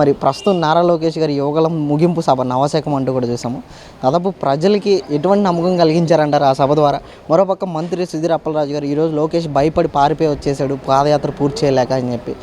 మరి ప్రస్తుతం నారా లోకేష్ గారి యోగలం ముగింపు సభ నవశకం అంటూ కూడా చూసాము. దాదాపు ప్రజలకి ఎటువంటి నమ్మకం కలిగించారంటారు ఆ సభ ద్వారా? మరోపక్క మంత్రి సుధీర్ అప్పలరాజు గారు ఈరోజు లోకేష్ భయపడి పారిపోయి వచ్చేసాడు పాదయాత్ర పూర్తి చేయలేక అని చెప్పి.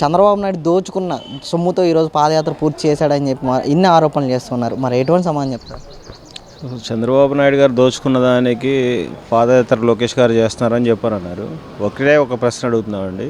చంద్రబాబు నాయుడు దోచుకున్న సొమ్ముతో ఈరోజు పాదయాత్ర పూర్తి చేశాడని చెప్పి మరి ఇన్ని ఆరోపణలు చేస్తున్నారు. మరి ఎటువంటి సమాధానం చెప్తారు? చంద్రబాబు నాయుడు గారు దోచుకున్న దానికి పాదయాత్ర లోకేష్ గారు చేస్తున్నారని చెప్పారు అన్నారు ఒకటే ఒక ప్రశ్న అడుగుతున్నామండి.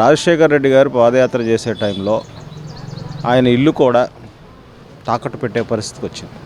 రాజశేఖర్ రెడ్డి గారు పాదయాత్ర చేసే టైంలో ఆయన ఇల్లు కూడా తాకట్టు పెట్టే పరిస్థితికి వచ్చింది.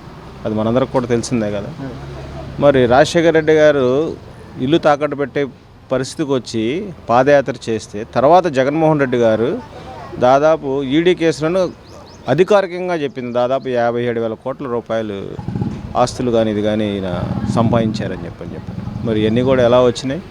అది మనందరికి కూడా తెలిసిందే కదా. మరి రాజశేఖర్ రెడ్డి గారు ఇల్లు తాకట్టు పెట్టే పరిస్థితికి వచ్చి పాదయాత్ర చేస్తే తర్వాత జగన్మోహన్ రెడ్డి గారు దాదాపు ఈడీ కేసులను అధికారికంగా చెప్పింది. దాదాపు యాభై ఏడు వేల కోట్ల రూపాయలు ఆస్తులు కానీ ఇది కానీ ఈయన సంపాదించారని చెప్పని చెప్పి. మరి ఇవన్నీ కూడా ఎలా వచ్చినాయి?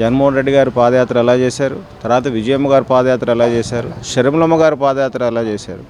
జగన్మోహన్ రెడ్డి గారు పాదయాత్ర ఎలా చేశారు? తర్వాత విజయమ్మ గారు పాదయాత్ర ఎలా చేశారు? షర్మిలమ్మ గారు పాదయాత్ర ఎలా చేశారు?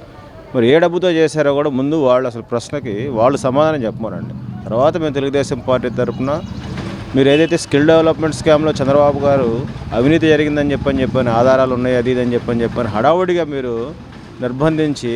మరి ఏ డబ్బుతో చేశారో కూడా ముందు వాళ్ళు అసలు ప్రశ్నకి వాళ్ళు సమాధానం చెప్పమనండి. తర్వాత మేము తెలుగుదేశం పార్టీ తరఫున మీరు ఏదైతే స్కిల్ డెవలప్మెంట్ స్కామ్లో చంద్రబాబు గారు అవినీతి జరిగిందని చెప్పని చెప్పని ఆధారాలు ఉన్నాయి అది ఇది అని చెప్పని చెప్పని హడావుడిగా మీరు నిర్బంధించి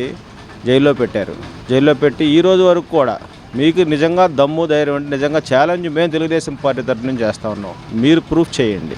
జైల్లో పెట్టారు. జైల్లో పెట్టి ఈ రోజు వరకు కూడా మీకు నిజంగా దమ్ము ధైర్యం అంటే నిజంగా ఛాలెంజ్ మేము తెలుగుదేశం పార్టీ తరఫు నుంచి చేస్తూ ఉన్నాం. మీరు ప్రూఫ్ చేయండి.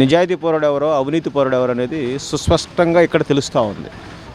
నిజాయితీ పరుడు ఎవరో అవినీతి పరుడు ఎవరో అనేది సుస్పష్టంగా ఇక్కడ తెలుస్తూ ఉంది.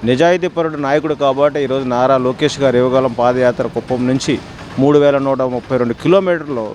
నిజాయితీ పరుడు నాయకుడు కాబట్టి ఈరోజు నారా లోకేష్ గారు యువగలం పాదయాత్ర కుప్పం నుంచి మూడు వేల నూట ముప్పై రెండు కిలోమీటర్లు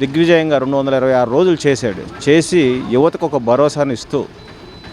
దిగ్విజయంగా రెండు వందల ఇరవై ఆరు రోజులు చేశాడు. చేసి యువతకు ఒక భరోసాను ఇస్తూ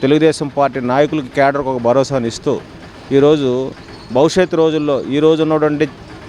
తెలుగుదేశం పార్టీ నాయకులకి కేడర్కి ఒక భరోసాను ఇస్తూ ఈరోజు భవిష్యత్తు రోజుల్లో ఈ ఉన్నటువంటి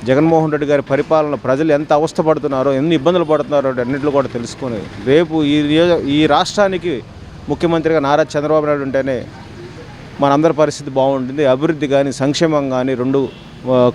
జగన్మోహన్ రెడ్డి గారి పరిపాలన ప్రజలు ఎంత అవస్థపడుతున్నారో ఎన్ని ఇబ్బందులు పడుతున్నారో అన్నింటిలో కూడా తెలుసుకొని రేపు ఈ ఈ రాష్ట్రానికి ముఖ్యమంత్రిగా నారా చంద్రబాబు నాయుడు ఉంటేనే మనందరి పరిస్థితి బాగుంటుంది. అభివృద్ధి కానీ సంక్షేమం కానీ రెండు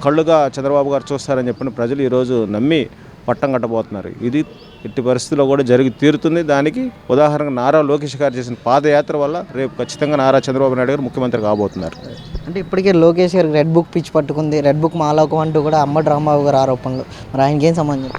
కళ్ళుగా చంద్రబాబు గారు చూస్తారని చెప్పిన ప్రజలు ఈరోజు నమ్మి పట్టం కట్టబోతున్నారు. ఇది ఎట్టి పరిస్థితుల్లో కూడా జరిగి తీరుతుంది. దానికి ఉదాహరణగా నారా లోకేష్ గారు చేసిన పాదయాత్ర వల్ల రేపు ఖచ్చితంగా నారా చంద్రబాబు నాయుడు గారు ముఖ్యమంత్రి కాబోతున్నారు. అంటే ఇప్పటికే లోకేష్ గారికి రెడ్ బుక్ పిచ్చి పట్టుకుంది. రెడ్ బుక్ మాలోకం అంటూ కూడా అమ్మటి రాంబాబు గారు ఆరోపణలు. మరి ఆయనకి సంబంధం?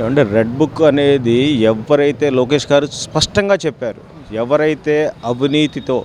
ఏమంటే రెడ్ బుక్ అనేది ఎవరైతే లోకేష్ గారు స్పష్టంగా చెప్పారు ఎవరైతే అవినీతితో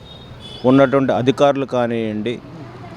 ఉన్నటువంటి అధికారులు కానివ్వండి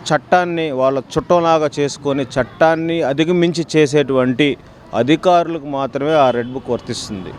చట్టాన్ని వాళ్ళ చుట్టంలాగా చేసుకొని చట్టాన్ని అధిగమించి చేసేటువంటి అధికారులకు మాత్రమే ఆ రెడ్ బుక్ వర్తిస్తుంది.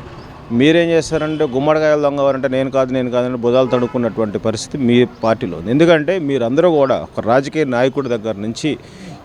మీరేం చేస్తారంటే గుమ్మడికాయలు దొంగవారంటే నేను కాదు నేను కాదని భుజాలు తడుక్కున్నటువంటి పరిస్థితి మీ పార్టీలో ఎందుకంటే మీరందరూ కూడా ఒక రాజకీయ నాయకుడి దగ్గర నుంచి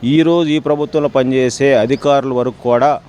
ఈరోజు ఈ ప్రభుత్వంలో పనిచేసే అధికారుల వరకు కూడా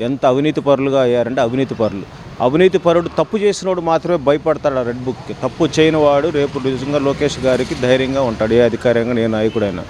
ఎంత అవినీతి పరులుగా అయ్యారంటే అవినీతి పరులు. అవినీతి పరుడు తప్పు చేసినోడు మాత్రమే భయపడతాడు ఆ రెడ్ బుక్కి. తప్పు చేయని వాడు రేపు నిజంగా లోకేష్ గారికి ధైర్యంగా ఉంటాడు ఏ అధికారంగా నేను నాయకుడైనా.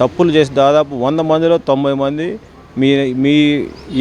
తప్పులు చేసి దాదాపు వంద మందిలో తొంభై మంది మీ మీ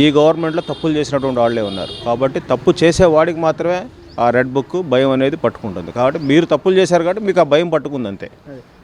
ఈ గవర్నమెంట్లో తప్పులు చేసినటువంటి వాళ్ళే ఉన్నారు. కాబట్టి తప్పు చేసేవాడికి మాత్రమే ఆ రెడ్ బుక్ భయం అనేది పట్టుకుంటుంది. కాబట్టి మీరు తప్పులు చేశారు కాబట్టి మీకు ఆ భయం పట్టుకుంది అంతే.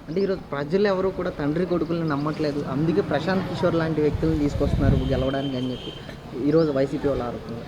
అంటే ఈరోజు ప్రజలు ఎవరు కూడా తండ్రి కొడుకుల్ని నమ్మట్లేదు. అందుకే ప్రశాంత్ కిషోర్ లాంటి వ్యక్తులను తీసుకొస్తున్నారు గెలవడానికి అని చెప్పి. ఈరోజు వైసీపీ వాళ్ళు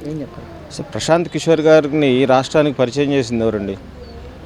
ఏం చెప్తారు? ప్రశాంత్ కిషోర్ గారిని ఈ రాష్ట్రానికి పరిచయం చేసింది ఎవరండి?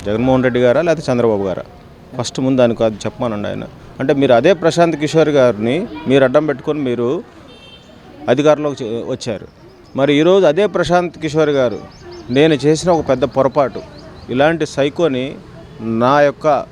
జగన్మోహన్ రెడ్డి గారా లేకపోతే చంద్రబాబు గారా? ఫస్ట్ ముందు దానికి అది చెప్పమానండి ఆయన. అంటే మీరు అదే ప్రశాంత్ కిషోర్ గారిని మీరు అడ్డం పెట్టుకొని మీరు అధికారంలోకి చే- వచ్చారు. మరి ఈరోజు అదే ప్రశాంత్ కిషోర్ గారు నేను చేసిన ఒక పెద్ద పొరపాటు. ఇలాంటి సైకోని నా యొక్క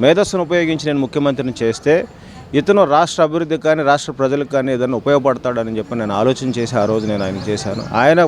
మేధస్సును ఉపయోగించి నేను ముఖ్యమంత్రిని చేస్తే ఇతను రాష్ట్ర అభివృద్ధికి కానీ రాష్ట్ర ప్రజలకు కానీ ఏదైనా ఉపయోగపడతాడని చెప్పి నేను ఆలోచన చేసి ఆ రోజు నేను ఆయన చేశాను. ఆయన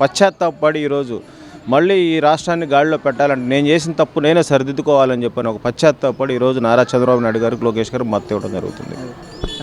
పశ్చాత్తాపడి ఈరోజు మళ్ళీ ఈ రాష్ట్రాన్ని గాడిలో పెట్టాలంటే నేను చేసిన తప్పు నేనే సరిదిద్దుకోవాలని చెప్పాను ఒక పశ్చాత్తాపడి ఈరోజు నారా చంద్రబాబు నాయుడు గారికి లోకేష్ గారు మద్దతు ఇవ్వడం జరుగుతుంది.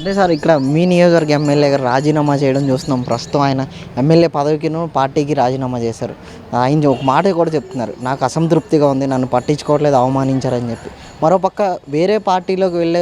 అంటే సార్ ఇక్కడ మీ నియోజకవర్గ ఎమ్మెల్యే గారు రాజీనామా చేయడం చూస్తున్నాం. ప్రస్తుతం ఆయన ఎమ్మెల్యే పదవికిను పార్టీకి రాజీనామా చేశారు. ఆయన ఒక మాట కూడా చెప్తున్నారు. నాకు అసంతృప్తిగా ఉంది నన్ను పట్టించుకోవట్లేదు అవమానించారని చెప్పి. మరోపక్క వేరే పార్టీలోకి వెళ్ళే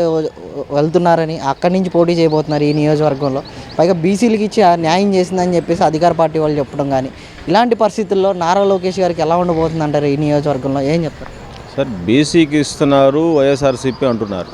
వెళ్తున్నారని అక్కడి నుంచి పోటీ చేయబోతున్నారు ఈ నియోజకవర్గంలో. పైగా బీసీలకు ఇచ్చి ఆ న్యాయం చేసిందని చెప్పేసి అధికార పార్టీ వాళ్ళు చెప్పడం కానీ ఇలాంటి పరిస్థితుల్లో నారా లోకేష్ గారికి ఎలా ఉండబోతుంది అంటారు ఈ నియోజకవర్గంలో? ఏం చెప్తారు? సార్ బీసీకి ఇస్తున్నారు వైఎస్ఆర్సీపీ అంటున్నారు.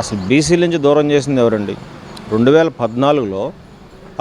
అసలు బీసీ నుంచి దూరం చేసింది ఎవరండి? రెండు వేల పద్నాలుగులో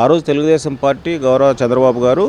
ఆ రోజు తెలుగుదేశం పార్టీ గౌరవ చంద్రబాబు గారు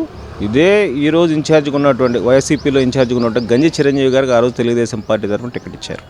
ఇదే ఈరోజు ఇన్ఛార్జ్గా ఉన్నటువంటి వైసీపీలో ఇన్ఛార్జ్గా ఉన్నటువంటి గంజి చిరంజీవి గారికి ఆ రోజు తెలుగుదేశం పార్టీ తరఫున టికెట్ ఇచ్చారు.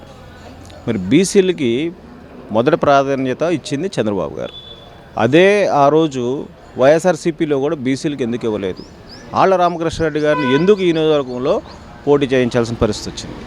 మరి బీసీలకి మొదటి ప్రాధాన్యత ఇచ్చింది చంద్రబాబు గారు. అదే ఆ రోజు వైఎస్ఆర్సీపీలో కూడా బీసీలకు ఎందుకు ఇవ్వలేదు? ఆళ్ళ రామకృష్ణారెడ్డి గారిని ఎందుకు ఈ నియోజకవర్గంలో పోటీ చేయించాల్సిన పరిస్థితి వచ్చింది?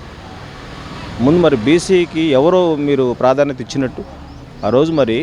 ముందు మరి బీసీకి ఎవరో మీరు ప్రాధాన్యత ఇచ్చినట్టు ఆ రోజు మరి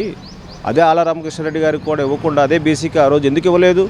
అదే ఆల రామకృష్ణారెడ్డి గారికి కూడా ఇవ్వకుండా అదే బీసీకి ఆ రోజు ఎందుకు ఇవ్వలేదు?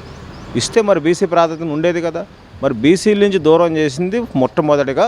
ఇస్తే మరి బీసీ ప్రాధాన్యత ఉండేది కదా. మరి బీసీల నుంచి దూరం చేసింది మొట్టమొదటిగా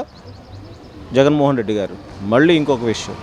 జగన్మోహన్ రెడ్డి గారు. మళ్ళీ ఇంకొక విషయం.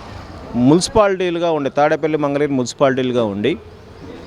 మున్సిపాలిటీలుగా ఉండే తాడేపల్లి మంగళగిరి మున్సిపాలిటీలుగా ఉండి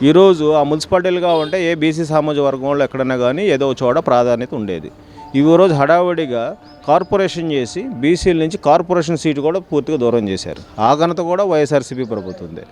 ఈరోజు ఆ మున్సిపాలిటీలుగా ఉంటే ఏ బీసీ సామాజిక వర్గంలో ఎక్కడన్నా కానీ ఏదో చోట ప్రాధాన్యత ఉండేది. ఇవి రోజు హడావుడిగా కార్పొరేషన్ చేసి బీసీల నుంచి కార్పొరేషన్ సీటు కూడా పూర్తిగా దూరం చేశారు. ఆ ఘనత కూడా వైఎస్ఆర్సీపీ ప్రభుత్వందే.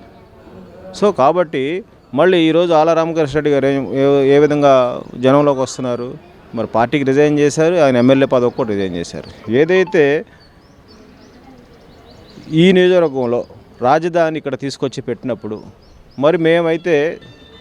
సో కాబట్టి మళ్ళీ ఈరోజు ఆల రామకృష్ణ రెడ్డి గారు ఏ విధంగా జనంలోకి వస్తున్నారు? మరి పార్టీకి రిజైన్ చేశారు ఆయన ఎమ్మెల్యే పదవి కూడా రిజైన్ చేశారు. ఏదైతే ఈ నియోజకవర్గంలో రాజధాని ఇక్కడ తీసుకొచ్చి పెట్టినప్పుడు మరి మేమైతే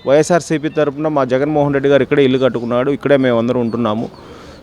వైఎస్ఆర్సీపీ తరపున మా జగన్మోహన్ రెడ్డి గారు ఇక్కడే ఇల్లు కట్టుకున్నాడు ఇక్కడే మేము ఉంటున్నాము.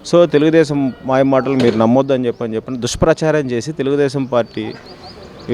సో తెలుగుదేశం మాయ మాటలు మీరు నమ్మొద్దని చెప్పని చెప్పని దుష్ప్రచారం చేసి తెలుగుదేశం పార్టీ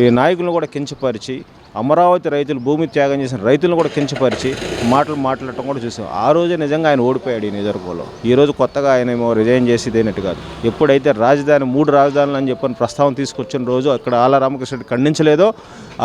ఈ నాయకులను కూడా కించపరిచి అమరావతి రైతులు భూమి త్యాగం చేసిన రైతులను కూడా కించపరిచి మాటలు మాట్లాడటం కూడా చూసాం. ఆ రోజే నిజంగా ఆయన ఓడిపోయాడు ఈ నియోజకవర్గంలో. ఈ రోజు కొత్తగా ఆయన ఏమో రిజైన్ చేసి ఇదేనట్టు కాదు. ఎప్పుడైతే రాజధాని మూడు రాజధానులు అని చెప్పని ప్రస్తావన తీసుకొచ్చిన రోజు అక్కడ ఆల రామకృష్ణుడు ఖండించలేదో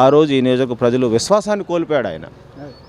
ఆ రోజు ఈ నియోజక ప్రజలు విశ్వాసాన్ని కోల్పోయాడు ఆయన.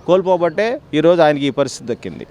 కోల్పోబట్టే ఈరోజు ఆయనకి ఈ పరిస్థితి దక్కింది.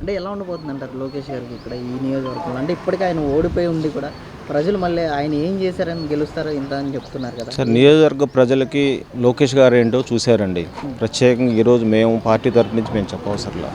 అంటే ఎలా ఉండబోతుంది అంటారు లోకేష్ గారికి ఇక్కడ ఈ నియోజకవర్గంలో. అంటే ఇప్పటికే ఆయన ఓడిపోయి ఉండి కూడా ప్రజలు మళ్ళీ ఆయన ఏం చేశారని గెలుస్తారో ఇంత అని చెప్తున్నారు కదా. సార్ నియోజకవర్గ ప్రజలకి లోకేష్ గారు ఏంటో చూశారండి. ప్రత్యేకంగా ఈరోజు మేము పార్టీ తరపు నుంచి మేము చెప్పవసరంలా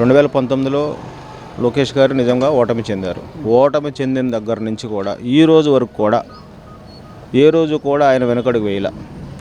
రెండు వేల పంతొమ్మిదిలో లోకేష్ గారు నిజంగా ఓటమి చెందారు. ఓటమి చెందిన దగ్గర నుంచి కూడా ఈ రోజు వరకు కూడా ఏ రోజు కూడా ఆయన వెనుకడుగు వేయలే.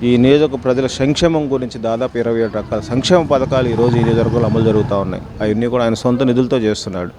ఈ నియోజక ప్రజల సంక్షేమం గురించి దాదాపు ఇరవై ఏడు రకాల సంక్షేమ పథకాలు ఈరోజు ఈ నియోజకవర్గంలో అమలు జరుగుతూ ఉన్నాయి. అవన్నీ కూడా ఆయన సొంత నిధులతో చేస్తున్నాడు.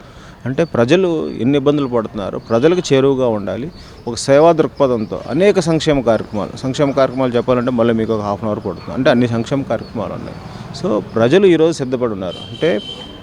అంటే ప్రజలు ఎన్ని ఇబ్బందులు పడుతున్నారు? ప్రజలకు చేరువుగా ఉండాలి. ఒక సేవా దృక్పథంతో అనేక సంక్షేమ కార్యక్రమాలు. సంక్షేమ కార్యక్రమాలు చెప్పాలంటే మళ్ళీ మీకు ఒక హాఫ్ అన్ అవర్ పడుతుంది. అంటే అన్ని సంక్షేమ కార్యక్రమాలు ఉన్నాయి. సో ప్రజలు ఈరోజు సిద్ధపడి ఉన్నారు. అంటే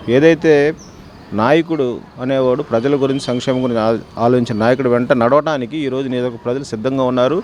ఏదైతే నాయకుడు అనేవాడు ప్రజల గురించి సంక్షేమం గురించి ఆ- ఆలోచించిన నాయకుడు వెంట నడవడానికి ఈరోజు నియోజక ప్రజలు సిద్ధంగా ఉన్నారు.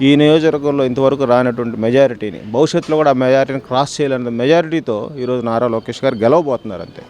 ఈ నియోజకవర్గంలో ఇంతవరకు రానటువంటి మెజారిటీని భవిష్యత్తులో కూడా ఆ మెజారిటీని క్రాస్ చేయాలన్న మెజారిటీతో ఈరోజు నారా లోకేష్ గారు గెలవబోతున్నారు అంతే.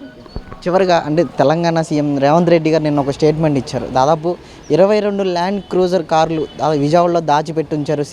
చివరిగా అంటే తెలంగాణ సీఎం రేవంత్ రెడ్డి గారు నిన్న ఒక స్టేట్మెంట్ ఇచ్చారు. దాదాపు ఇరవై రెండు ల్యాండ్ క్రూజర్ కార్లు విజయవాడలో దాచిపెట్టి ఉంచారు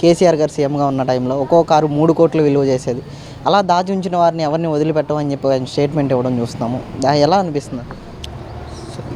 కేసీఆర్ గారు సీఎంగా ఉన్న టైంలో ఒక్కో కారు మూడు కోట్లు విలువ చేసేది. అలా దాచి ఉంచిన వారిని ఎవరిని వదిలిపెట్టమని చెప్పి ఆయన స్టేట్మెంట్ ఇవ్వడం చూస్తున్నాము. ఎలా అనిపిస్తుంది?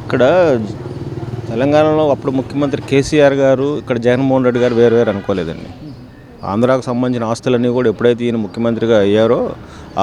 ఇక్కడ తెలంగాణలో అప్పుడు ముఖ్యమంత్రి కేసీఆర్ గారు ఇక్కడ జగన్మోహన్ రెడ్డి గారు వేరు వేరు అనుకోలేదండి. ఆంధ్రాకు సంబంధించిన ఆస్తులన్నీ కూడా ఎప్పుడైతే ఈయన ముఖ్యమంత్రిగా అయ్యారో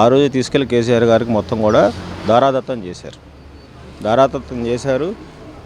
ఆ రోజు తీసుకెళ్ళి కేసీఆర్ గారికి మొత్తం కూడా దారాదత్తం చేశారు. దారాదత్తం చేశారు.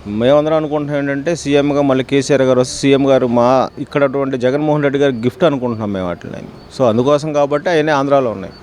మేమందరం అనుకుంటున్నాం ఏంటంటే సీఎంగా మళ్ళీ కేసీఆర్ గారు వస్తే సీఎం గారు మా ఇక్కడ అటువంటి జగన్మోహన్ రెడ్డి గారి గిఫ్ట్ అనుకుంటున్నాం మేము వాటిని. సో అందుకోసం కాబట్టి అవన్నీ ఆంధ్రాలో ఉన్నాయి.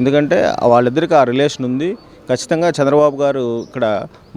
ఎందుకంటే వాళ్ళిద్దరికి ఆ రిలేషన్ ఉంది. ఖచ్చితంగా చంద్రబాబు గారు ఇక్కడ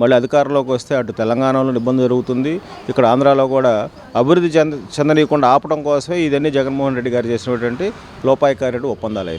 మళ్ళీ అధికారంలోకి వస్తే అటు తెలంగాణలో ఇబ్బంది జరుగుతుంది. ఇక్కడ ఆంధ్రాలో కూడా అభివృద్ధి చెంద చెందనీయకుండా ఆపడం కోసమే ఇదన్నీ జగన్మోహన్ రెడ్డి గారు చేసినటువంటి లోపాయికారి ఒప్పందాలు